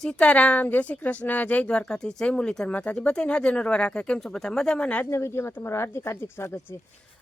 સીતારામ, જય શ્રી કૃષ્ણ, જય દ્વારકાથી જય મુરલીધર માતાજી. બધાને હાજર નરવા રાખે. કેમ છો બધા? મજામાં ને? આજના વિડીયોમાં તમારું હાર્દિક હાર્દિક સ્વાગત છે.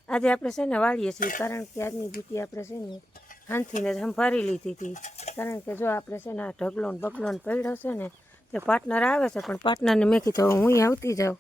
આજે આપણે છે ને વાળીએ છીએ, કારણ કે આજની ડ્યુટી આપણે છે ને હાંથીને સંભાળી લીધી હતી. કારણ કે જો આપણે છે ને આ ઢગલો ને બગલો ને પડ્યો છે ને, તે પાર્ટનર આવે છે, પણ પાર્ટનરને મેં કીધું હું આવતી જાઉં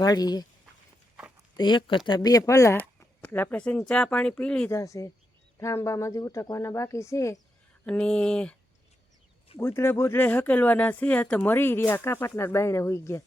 વાળીએ. તો એક કરતાં બે પલા એટલે આપણે છે ને ચા પાણી પી લીધા છે. થાંબામાં હજી ઉઠકવાના બાકી છે. અને ગુદડે બુદડે હકેલવાના છે તો મરી રહ્યા કા પાટના બાયણે હોઈ ગયા.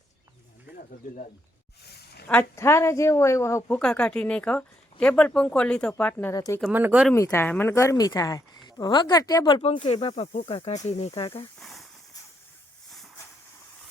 આ થારે જેવો એવો હવે ભૂકા કાઢી નહીં કહો ટેબલ પંખો લીધો, પાર્ટનર હતો. કે, મને ગરમી થાય, મને ગરમી થાય. વગર ટેબલ પંખે બાપા ભૂકા કાઢી નહીં કાકા.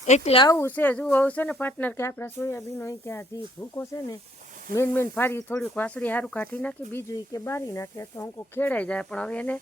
એટલે આવું છે જો આવું છે ને પાર્ટનર કે આપણા સોયાબીનો ઈ કે આ જી ભૂકો છે ને મેન મેન ફારી થોડીક વાસળી સારું કાઢી નાખી, બીજું એ કે બારી નાખે, તો અંકો ખેડાઈ જાય, પણ હવે એને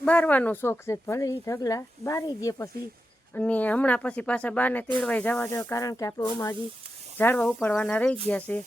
બારવાનો શોખ છે ભલે એ ઢગલા બારી દે પછી. અને હમણાં પછી પાછા બાને તેડવાઈ જવા દો કારણ કે આપણે ઓમાં હજી ઝાડવા ઉપાડવાના રહી ગયા છે.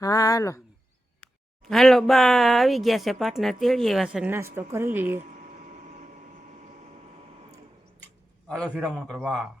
હા હાલો. હાલો બા આવી ગયા છે પાટના તેડી એવા છે નાસ્તો કરી લઈએ. હાલો શિરામણ કરવા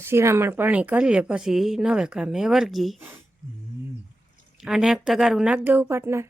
શિરામણ પાણી કરી લે પછી નવે કામે વર્ગી. અને એક તગારું નાખ દેવું પાટનર.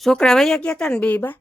છોકરા વયા ગયા હતા ને બે બા?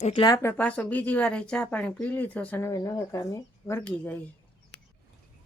એટલે આપણે પાછો બીજી વાર ચા પાણી પી લીધો છે ને હવે નવે કામે વર્ગી જઈએ.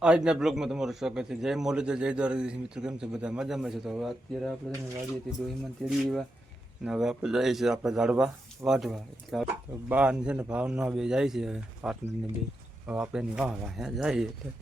આજના બ્લોગમાં તમારું સ્વાગત છે. જય મોરલીધર જય દ્વારકાધીશ. મિત્રો કેમ છે? બધા મજામાં છે? તો હવે અત્યારે આપણે છે હતી ડોહીમાં તેડી એવા ને હવે આપણે જઈએ છીએ આપણે ઝાડવા વાઢવા. એટલે બા ને છે ને ભાવના બે જાય છે હવે પાર્ટનરને બે. હવે આપણે એની વાહ વાહ જઈએ એટલે.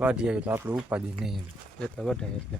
વાઢી આવી તો આપણે ઉપાધિ નહીં એમ. એટલે વઢાય એટલે.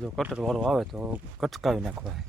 જો કટર વાળો આવે તો કટકાવી નાખવાય.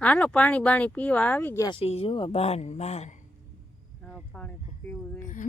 હાલો પાણી બાણી પીવા આવી ગયા છે જુઓ બાન બાન.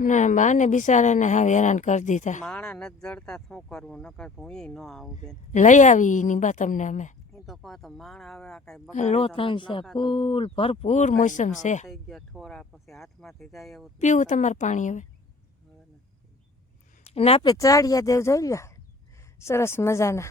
ના બાને બિચારાને હાવ હેરાન કરી દીધા. માણા નથી જડતા શું કરવું? ન કરતું હું ન આવું બેન. લઈ આવી ની બા તમને અમે. તો કહો તો માણા આવે આ કઈ લો ત્રણ ફૂલ ભરપૂર મોસમ છે. થઈ ગયા ઠોરા પછી હાથમાંથી જાય એવું પીવું તમારે પાણી હવે. અને આપણે ચાળિયા દેવ જોઈ લે સરસ મજાના.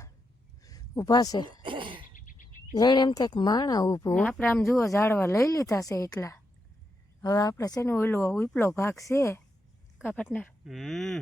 ઊભા છે. જઈને એમ થાય માણા ઊભું આપણે આમ જુઓ ઝાડવા લઈ લીધા છે એટલા. હવે આપણે છે ને ઓલો ઉપલો ભાગ છે. કા પાર્ટનર? હમ.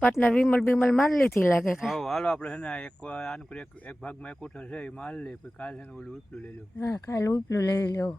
પાર્ટનર વિમલ બિમલ મારી લીધી લાગે કા હાલો હાલો આપણે છે ને એક આનું એક એક ભાગમાં એક ઉઠો છે એ માલ લે પછી કાલ છે ને ઓલું ઉપલું લઈ લો. હા કાલે ઉપલું લઈ લેવું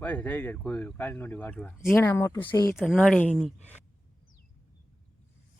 બસ થઈ જાય કોઈ કાલ નોડી વાટવા ઝીણા મોટું છે એ તો નડે નહીં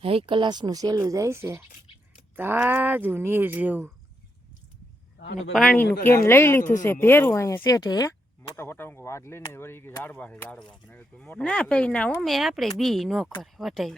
હાઈ ક્લાસનું સેલું જાય છે તાજું નીર જેવું અને પાણીનું કેન લઈ લીધું છે ભેરું અહીંયા શેઠે હે ને ભાઈ ના અમે આપણે બી ન કરે વટાઈ.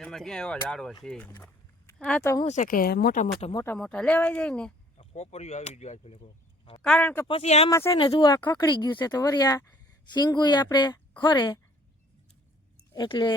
આ તો શું છે કે મોટા મોટા મોટા મોટા લેવાઈ જાય ને. કારણ કે પછી આમાં છે ને જુઓ આ ખખડી ગયું છે તો વરી આ શીંગુય આપણે ખરે એટલે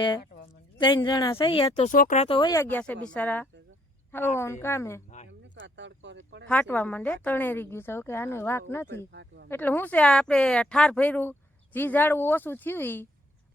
ત્રણ જણા છીએ તો છોકરા તો વયા ગયા છે બિચારા. હવે કામે. ફાટવા માંડે તણેરી ગયું છે. કે આનો વાક નથી. એટલે શું છે આ આપણે ઠાર ભર્યું. જી ઝાડવું ઓછું થયું ઈ.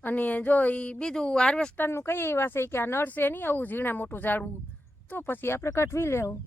અને જો ઈ બીજું હાર્વેસ્ટરનું કઈ એવા છે કે આ નડશે નહીં આવું ઝીણા મોટું ઝાડવું. તો પછી આપણે કઠવી લેવું.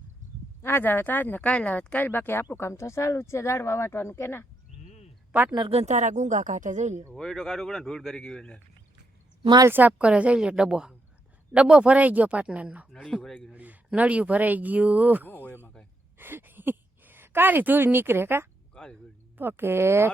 આજ આવે તો આજ ને કાલ આવે કાલ બાકી આપણું કામ તો ચાલુ જ છે ઝાડવા વાટવાનું કે ના. પાર્ટનર ગંધારા ગુંગા કાઢે જઈ લે હોય તો કાઢવું પડે ધૂળ કરી ગયું માલ સાફ કરે જઈ લે ડબ્બો. ડબ્બો ભરાઈ ગયો પાર્ટનરનો. નળિયું ભરાઈ ગયું કાળી ધૂળ નીકળે કા. પોકેટ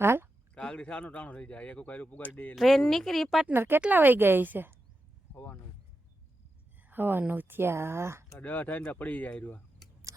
હાલો ટ્રેન નીકળી. પાર્ટનર કેટલા વાઈ ગયા છે? હવાનું. થયા.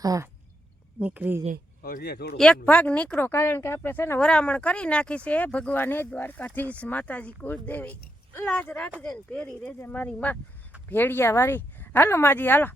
હા નીકળી જાય. એક ભાગ નીકળો કારણ કે આપણે છે ને વરામણ કરી નાખી છે. ભગવાને દ્વારકાધીશ માતાજી કુળદેવી લાજ રાખજે ને પહેરી રેજે મારી માં. ભેડિયા વારી હાલો માજી હાલો.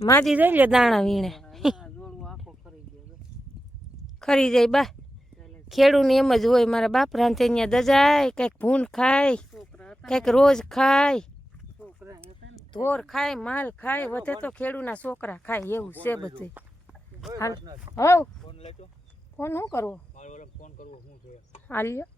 માજી જોઈ લે દાણા વીણે. જોડું આખો કરી ગયો ખરી જાય બા. ખેડૂને એમ જ હોય મારા બાપ રાંધે ત્યાં દજાય કંઈક ભૂન ખાય કંઈક રોજ ખાય. છોકરા હતા ને. ધોર ખાય માલ ખાય વધે તો ખેડૂના છોકરા ખાય એવું છે બધું? હાલ. હવ. ફોન શું કરવો મારે ઓલા ફોન કરવો શું છે હાલ્યો.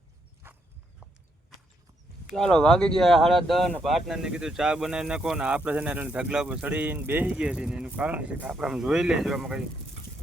ચાલો વાગી ગયા સાડા દસ ને પાર્ટનરને કીધું ચા બનાવી નાખો ને આપણે છે ને ઢગલા પર ચડીને બેસી ગયા છે ને એનું કારણ છે કે આપણે આમ જોઈ લેજો આમાં કંઈ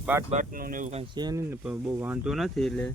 બાટ બાટનું ને એવું કંઈ છે નહીં ને પણ બહુ વાંધો નથી એટલે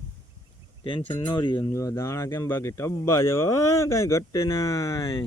ટેન્શન ન રહી એમ. જોવા દાણા કેમ બાકી? ટબ્બા જેવા કાંઈ ઘટે નહીં.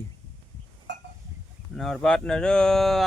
અને પાર્ટનર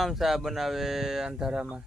આમ ચા બનાવે અંધારામાં.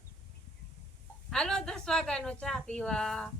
હાલો દસ વાગ્યાનો ચા પીવા.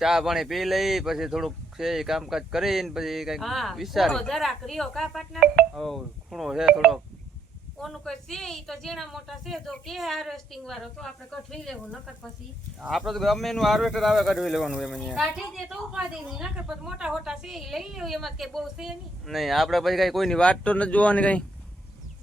ચા પાણી પી લઈ પછી થોડુંક છે કામકાજ કરીને પછી કંઈક વિચારી જરાક રિયો કા પાટના? ખૂણો છે થોડોક. ઓનું કોઈ છે ઈ તો જેના મોટા છે કે હાર્વેસ્ટિંગ વાળો તો આપણે કઢવી લેવું નકર પછી. આપણે તો ગમે એનું હાર્વેસ્ટર આવે કઢવી લેવાનું એમ અહીંયા. કાઢી દે તો ઉપાધિ નહીં નકર પછી મોટા છે ઈ લઈ લેવું એમાં કે બહુ છે નહીં. નહીં આપણે પછી કઈ કોઈની વાત તો ન જોવાની કઈ.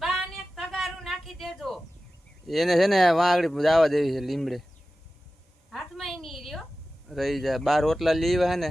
બાને તગારું નાખી દેજો. એને છે ને વાંગડી જવા દેવી છે લીમડે. હાથમાં નહીં રહ્યો. રહી જાય. બાર રોટલા લીવા હે ને.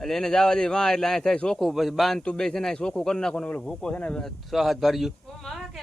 એટલે એને જવા દે વાં એટલે અહીંયા થાય ચોખ્ખું. પછી બાંધ તું બે છે ને ચોખ્ખું કરી નાખવાનું. પેલો ભૂકો છે ને હાથ ભર્યું. છે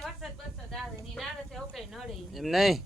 ઈ. એમ નહીં.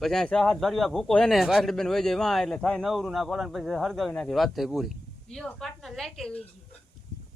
પછી અહીં સો હાથ ભર્યું. આ ભૂકો છે ને વાસળી બેન વહી જાય વાં એટલે થાય નવરું ના પડે પછી હરગાવી નાખી. વાત થઈ પૂરી.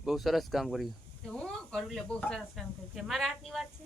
બહુ સરસ કામ કર્યું. હું કરું? લે બહુ સરસ કામ કર્યું. મારા હાથની વાત છે?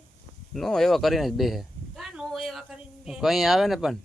નો એવા કરીને જ બે હે કાનો એવા કરીને બે કઈ આવે ને પણ.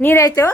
નિરાય તો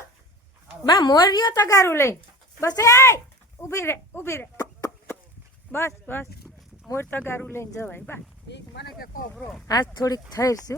બા, મોર્યો તગારું લઈ. બસ, એ ઊભી રે ઊભી રે. બસ બસ. મોર તગારું લઈને જવાય, બા. આજ થોડીક થઈ છે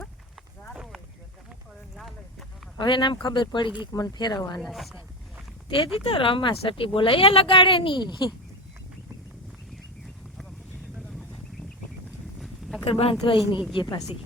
હવે નામ ખબર પડી ગઈ કે મને ફેરવવાના છે. તે દી તો રમા સટી બોલાય. એ લગાડે નહીં આખર બાંધવાય નહીં જે પાછી.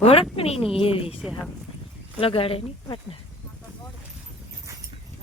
ભડકણી ની એવી છે હા લગાડે નહીં પાર્ટનર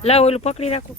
લાવ ઓલું પકડી રાખો.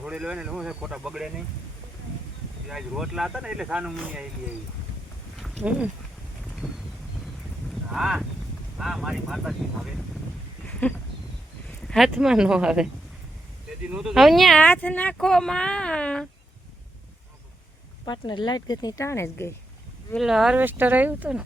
થોડી લેવાય ને શું છે ખોટા બગડે નહીં. આજ રોટલા હતા ને એટલે સાનું મુનિયા એલી આવી. હા હા મારી માતાજી હવે હાથમાં ન આવે. હવે અહીંયા હાથ નાખો માં. પાર્ટનર લાઈટ ગઈ ટાણે જ ગઈ. પેલો હાર્વેસ્ટર આવ્યું હતું ને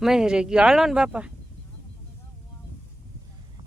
મહેરે ગયો. હાલો ને બાપા.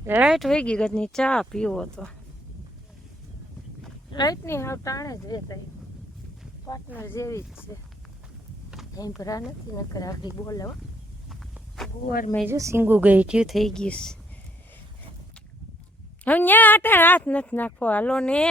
લાઈટ વહી ગઈ ગતની ચા પીવો તો. લાઈટની હાવ ટાણે જ વેચાઈ પાર્ટનર જેવી જ છે. એમ ભરા નથી નકર આગળ બોલાવો ગુવાર મેં જો સિંગુ ગઈ થયું થઈ ગયું છે. હવે ન્યા આટા હાથ નથી નાખવો. હાલો ને.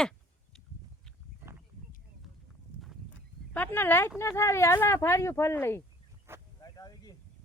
પાટના લાઈટ નથી આવી. હાલા ફાર્યું ફળ લઈ.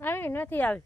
આવી નથી આવી.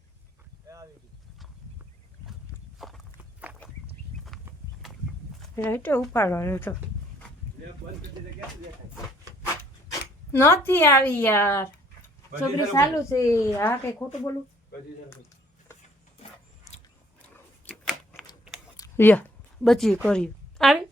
લાઈટે ઉપાડવાનું તો. નથી આવી યાર. છોકરી ચાલુ છે. હા કઈ ખોટું બોલું? લ્યો. બચી કર્યું આવી?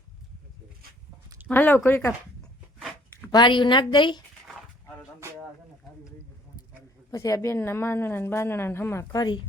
હાલો કરી કા ભાર્યું નાખ દઈ. પછી આ બેનના માંદણા ને બાંદણા ને હમા કરી.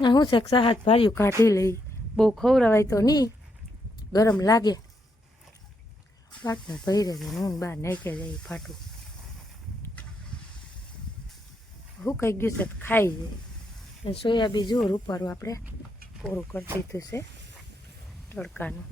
ના હું છે સાહજ ભાર્યું કાઢી લઈ. બહુ ખવડાવાય તો નહીં. ગરમ લાગે. પાટના ભરી રહે હું બહાર નાખી જાય ફાટું. હું કઈ ગયું છે ખાઈ જાય અને સોયાબી જોર ઉપાડું આપણે. પૂરું કરી દીધું છે. તડકાનું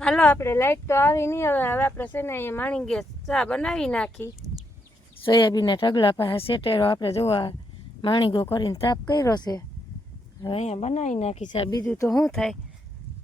હાલો, આપણે લાઈટ તો આવી નહીં. હવે હવે આપણે છે ને અહીંયા માણી ગેસ ચા બનાવી નાખી. સોયાબીનના ઢગલા પાસે સેટેરો આપણે જોવા માણીગો કરીને તાપ કર્યો છે. હવે અહીંયા બનાવી નાખી છે. બીજું તો શું થાય?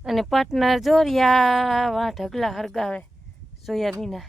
અને પાર્ટનર જોરિયા વા ઢગલા હરગાવે સોયાબીના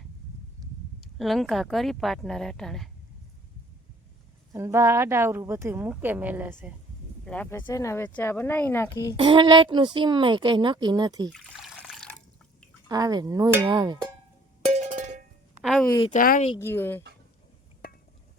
લંકા કરી પાર્ટનર અટાણે. અને બા આડાવરું બધું મૂકે મેલે છે. એટલે આપણે છે ને હવે ચા બનાવી નાખી. લાઇટનું સીમમાં કંઈ નક્કી નથી. આવે નોય આવે. આવી તો આવી ગયું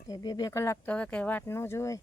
એ. બે બે કલાક તો હવે કંઈ વાટ ન જોવે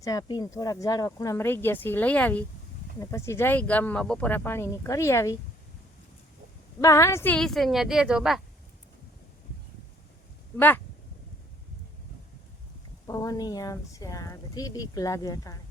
ચા પીને થોડાક ઝાડવા ખૂણામાં રહી ગયા છે ઈ લઈ આવી. અને પછી જઈ ગામમાં બપોરા પાણીની કરી આવી. બા હાંસી ઈસે અહીંયા દેજો બા. બા. પવન આમ છે, આ બધી બીક લાગે અટાણે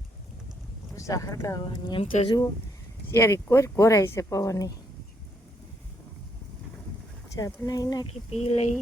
ભૂસા હરગાવવાની. એમ તો જુઓ ત્યારે કોર કોરાય છે પવનની ચા બનાવી નાખી, પી લઈ.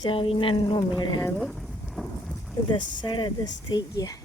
ચા વિના નો મેળે આવ્યો દસ, સાડા દસ થઈ ગયા.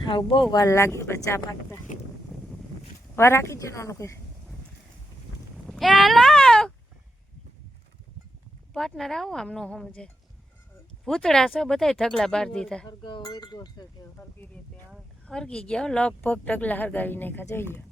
હા બહુ વાર લાગી બચા પાકતા. વાર રાખી જવાનું કોઈ એ હાલો! પાર્ટનર આવો આમ નો સમજે ભૂતડા છે બધા ઢગલા બાર દીધા. હરગી ગયા લગભગ ઢગલા હરગાવી નાખ્યા જોઈએ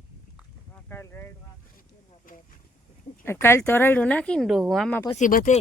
કાલ તો રાયડું નાખીને ડોહું આમાં પછી બધે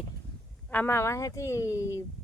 આમાં વાહેથી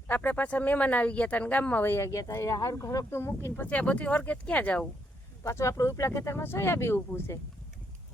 આપણે પાછા મહેમાન આવી ગયા હતા ને ગામમાં વયા ગયા હતા એ હારું હરકતું મૂકીને પછી આ બધું હરગેત ક્યાં જવું? પાછું આપણું ઉપલા ખેતરમાં સોયાબી ઊભું છે.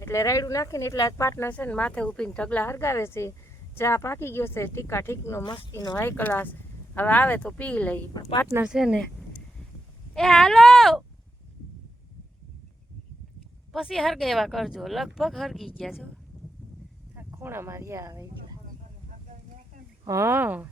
એટલે રાયડું નાખીને એટલે પાર્ટનર છે ને માથે ઊભીને ઢગલા હરગાવે છે. ચા પાકી ગયો છે, ટીકા ઠીકનો મસ્તીનો હાઈ ક્લાસ હવે આવે તો પી લઈ પણ પાર્ટનર છે ને. એ હાલો! પછી હરગાવ્યા કરજો. લગભગ હરગી ગયા છો. ખૂણામાં રહ્યા આવે હા.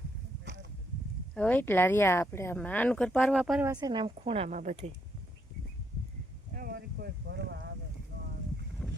હવે એટલા રહ્યા આપણે આમ. આનું ઘર પારવા પારવા છે ને આમ ખૂણામાં બધે.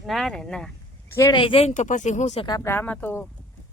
ના રે, ના. ખેડાઈ જઈને તો પછી શું છે કે આપણે આમાં તો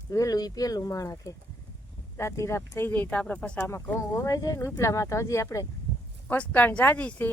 વહેલું એ પેલું માણા છે. રાતી રાત થઈ જાય તો આપણે પાછા આમાં ઘઉં હોવાઈ જાય ને ઉપલામાં તો હજી આપણે કસકાણ જાજી છે.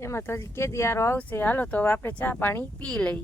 એમાં તો હજી કેદી આરો આવશે. હાલો તો આપણે ચા પાણી પી લઈ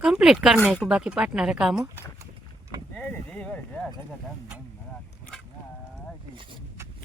કમ્પ્લીટ કરી નાખ્યું બાકી પાર્ટનરે કામો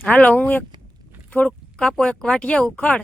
હાલો હું એક થોડુંક કાપો એક વાટી આવું ખડ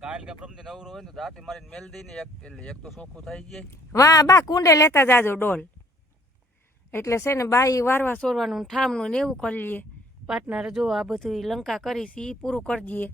કાલ કે પ્રમદી હોય ને તો દાંતી મારીને મેલ દઈને એક એટલે એક તો ચોખ્ખું થઈ જાય વાહ બા કુંડે લેતા જાજો ડોલ. એટલે છે ને બાઈ વારવા સોરવાનું ઠામનું ને એવું કરી લઈએ પાર્ટનર જો આ બધું લંકા કરીશ એ પૂરું કરી દઈએ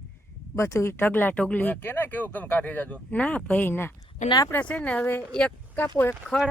બધું ઢગલા ઢગલી. કેને કેવું તમે કાઢી જાજો? ના ભાઈ ના. અને આપણે છે ને હવે એક કાપો એક ખડ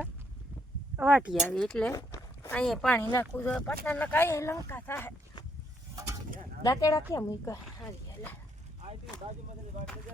વાટી આવી એટલે અહીંયા પાણી નાખવું જોઈએ. પાર્ટનર ને કાંઈ લંકા થાય. દાંતેડા કેમ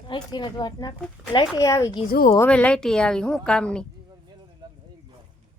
અહીંથી જ વાટ નાખું. લાઇટ આવી ગઈ. જુઓ હવે લાઇટ આવી. શું કામની?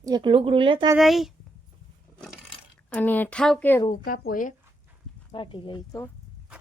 એક લુગડું લેતા જાય. અને ઠાવ કેરું કાપો એક વાટી લઈ તો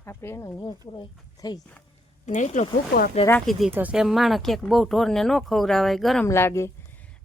આપણે એનો નિયમ પૂરો થઈ જાય. ને એટલો ભૂકો આપણે રાખી દીધો છે. એમ માણસ ક્યાંક બહુ ઢોરને ન ખવડાવાય, ગરમ લાગે.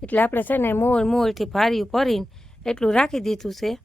એટલે આપણે છે ને મોલ મોલથી ફાર્યું ભરીને એટલું રાખી દીધું છે.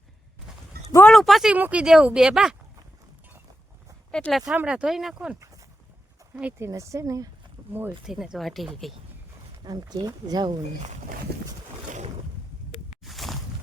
ગોળું પછી મૂકી દેવું બે, બા. એટલે થાંભળા ધોઈ નાખો ને. અહીંથી ને છે ને મોલથી ને તો વાટી ગઈ આમ કે જવું ને.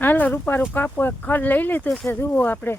હાલો, રૂપારું કાપો, એક ખડ લઈ લીધું છે. જુઓ આપણે.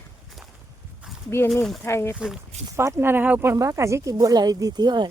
બે નીમ થાય એટલું. પાર્ટનર હાવ પણ બાકા ઝીકી બોલાવી દીધી હોય.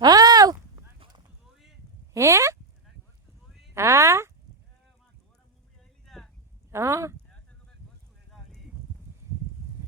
હાવ! હે? હા? હા?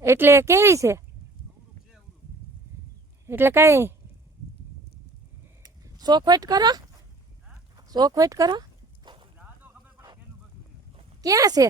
એટલે કેવી છે? એટલે કઈ? શોખવટ કરો. શોખવટ કરો. ક્યાં છે?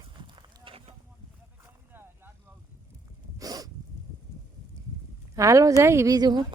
હાલો જાય બીજું હું.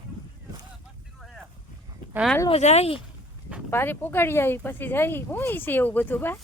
હાલો જાય. બારી પુગાડી આવી, પછી જાય. હું છે એવું બધું બા.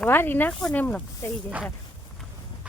વારી નાખો ને એમનો. થઈ જાય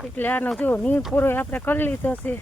એટલે આનો જો નીર પૂરો આપણે કરી લીધો છે.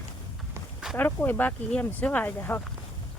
તડકો બાકી એમ સવા જાય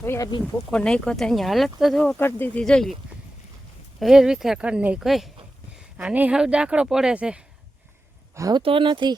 સોયાબીન ભૂખો નાખ્યો તો અહીંયા હાલત તો જો કરી દીધી જોઈએ. વેર વિખેર કરી નહીં કોઈ. આને હવે દાખલો પડે છે. ભાવતો નથી.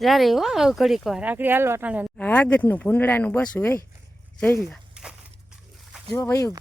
જ્યારે હો હવે ઘડીક વાર. આકડી હાલવા ટાણે આગળનું ભૂંડળાનું બસું એ જઈ લો જો વયું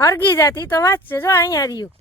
હરગી જાતી તો વાત છે. જો અહીંયા રહ્યું.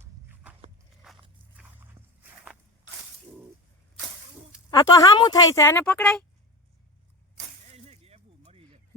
આ તો હામું થાય છે. આને પકડાય.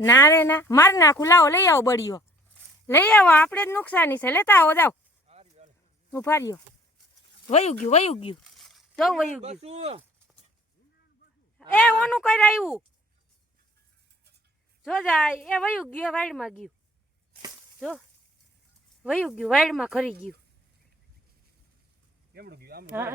ના રે ના માર નાખું લાવો લઈ આવો બળીઓ લઈ આવો આપણે જ નુકસાની છે. લેતા આવો જાઓ. ઊભા રહ્યો વયું ગયું વયું ગયું. જો વયું ગયું. એ ઓનું કઈ આવ્યું જો જાય એ વયું ગયું વાડમાં ગયું. જો વયું ગયું વાડમાં ખરી ગયું.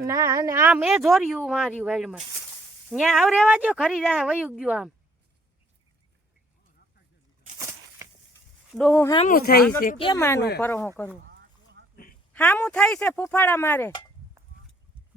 ના અને આમ એ જોર્યું માર્યું વાડમાં. ત્યાં આવ રેવા દો ખરી જાય વયું ગયું આમ. ડોહું હામું થાય છે? કેમ આનું કરો હું કરું? હામું થાય છે ફૂફાડા મારે.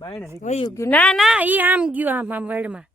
વયું ગયું. ના ના ઈ આમ ગયું આમ આમ વેડમાં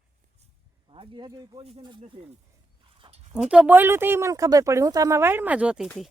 હું તો બોલ્યું તો એ મને ખબર પડી. હું તો આમાં વાઈડમાં જોતી હતી.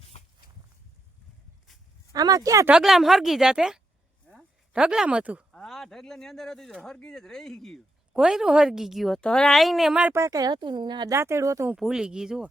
આમાં ક્યાં? ઢગલામાં હરગી જાતે? ઢગલામાં હતું. હા ઢગલાની અંદર હતું હરગી જ રહી ગયું. કોયરું હરગી ગયું તો હવે આઈને મારી પાસે કઈ હતું નહીં. દાંતેડું હતું હું ભૂલી ગઈ જુઓ.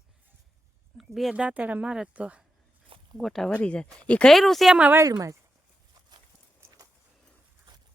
બે દાંતેડા મારે તો ગોટા વરી જાય. એ ખૈરું છે એમાં વાઇલ્ડમાં જ.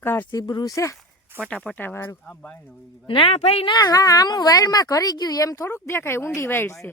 કાર ચીબરું છે પટા પટા વાળું આમ ના ભાઈ ના હા આમનું વાઇલ્ડમાં કરી ગયું એમ થોડુંક દેખાય ઊંડી વાઈડ છે.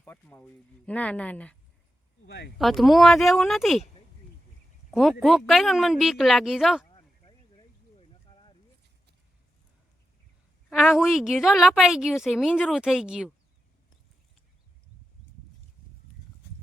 ના ના ના. અતમું આ દેવું નથી. કૂક કોક કર્યો ને મને બીક લાગી જો. આ હુઈ ગયું જો લપાઈ ગયું છે મીંજરું થઈ ગયું.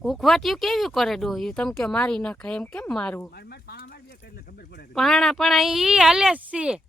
કૂકવાટિયું કેવું કરે ડોહ્યું? તમે કે મારી નાખાય એમ કેમ મારવું? માર માર પાણા માર બે એટલે પાણા પાણા ઈ હાલે જ છે.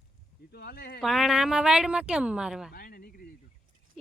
પાણા પાણામાં વાડમાં કેમ મારવા? બાયણે નીકળી જાય તો.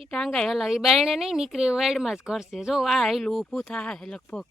ઈ ટાંગા હલાવી. બાયણે નહીં નીકળે વાડમાં જ કરશે જો આ હેલું ઊભું થાય લગભગ.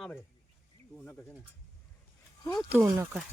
આમ તું નકર છે ને. હું તું ન કર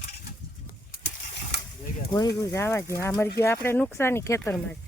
કોઈ બી જવા દે. આ મરી ગયો આપણે નુકસાની ખેતરમાં જ.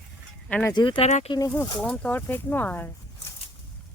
આના જીવતા રાખીને શું તો આમ તો અડફેટ ન આવે.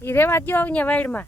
એ રેવા દો અહીંયા વાડમાં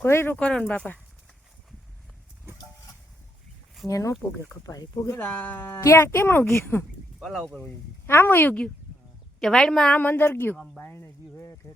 કોયરું કરો ને બાપા. અહીંયા ન પૂગે કપારી પૂગે. ક્યાં કેમ ઉગ્યું? પલા ઉપર આમ વયું ગયું કે વાડમાં આમ અંદર ગયું? આમ બાયણે ગયું હે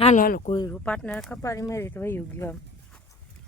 હાલો હાલો કોયરું પાટના કપારી મારી તો વયું ગયું આમ.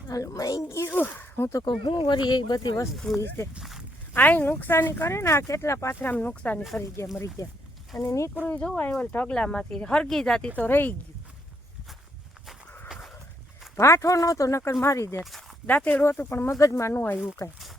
હાલો મઈ ગયું. હું તો કહું હું વરી એ બધી વસ્તુ છે. આ નુકસાની કરે ને આ કેટલા પાથરામાં નુકસાની કરી ગયા મરી ગયા. અને નીકળ્યું જોવા એવા ઢગલામાંથી હરગી જાતી તો રહી ગયું. ભાઠો નહોતો નકર મારી દે દાંતેડું હતું પણ મગજમાં ન આવ્યું કાંઈ.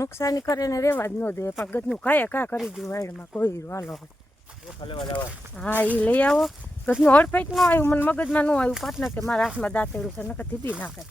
નુકસાની કરે ને રહેવા જ ન દે પણ ગજનું ખાયા કા કરી દઉં વાયડમાં કોઈ વાલો જવા. હા એ લઈ આવો. ગજનું હડફેટ ન આવ્યું મને મગજમાં ન આવ્યું. પાટના કે મારા હાથમાં દાંતેડું છે નકર ધીપી નાખે.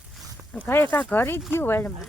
ખાય કા ઘરી જ ગયું વાયડમાં.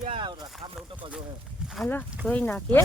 હાલો જોઈ નાખીએ.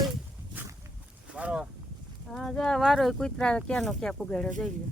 હા જા વારો કૂતરા ક્યાંનો ક્યાં પુગાડ્યો જોઈ લો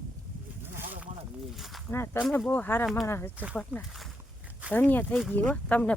ના તમે બહુ સારા માણસ છો પાટના ધન્ય થઈ ગઈ હો તમને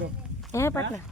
તો. હે પાટના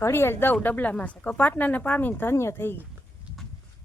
ઘડિયાળ દઉં ડબલામાં છે. પાટનાને પામીને ધન્ય થઈ ગઈ.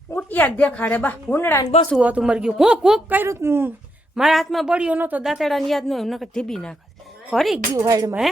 ઉટિયા જ દેખાડે બા. ભૂંડડા ને બસું હતું મરી ગયું. કોક કોક કર્યું મારા હાથમાં બળ્યો નતો દાંતેડાને યાદ ન હોય નકર ઢીબી નાખે. ફરી ગયું વાઈડમાં હે?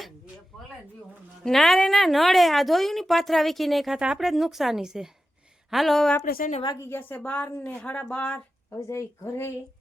ના રે, ના, નડે. આ જોયું ની પાથરા વીખી નહીં ખાતા આપણે જ નુકસાની છે. હાલો, હવે આપણે છે ને વાગી ગયા છે બાર ને સાડા બાર. હવે જઈ ઘરે.